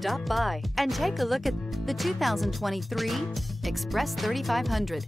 Stop by and take a look at the 2023 Express 3500.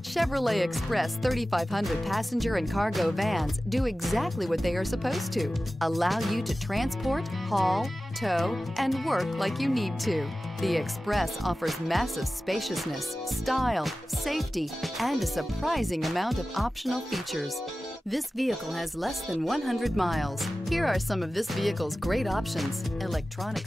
Chevrolet Express 3500 passenger and cargo vans do exactly what they are supposed to. Allow you to transport, haul, tow, and work like you need to. The Express offers massive spaciousness, style, safety, and a surprising amount of optional features. This vehicle has less than 100 miles. Here are some of this vehicle's great options. Electronic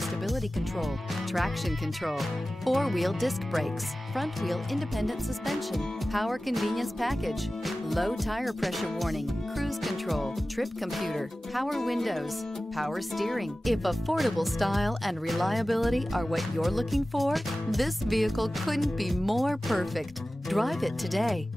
stability control, traction control, four-wheel disc brakes, front-wheel independent suspension, power convenience package, low tire pressure warning, cruise control, trip computer, power windows, power steering. If affordable style and reliability are what you're looking for, this vehicle couldn't be more perfect. Drive it today.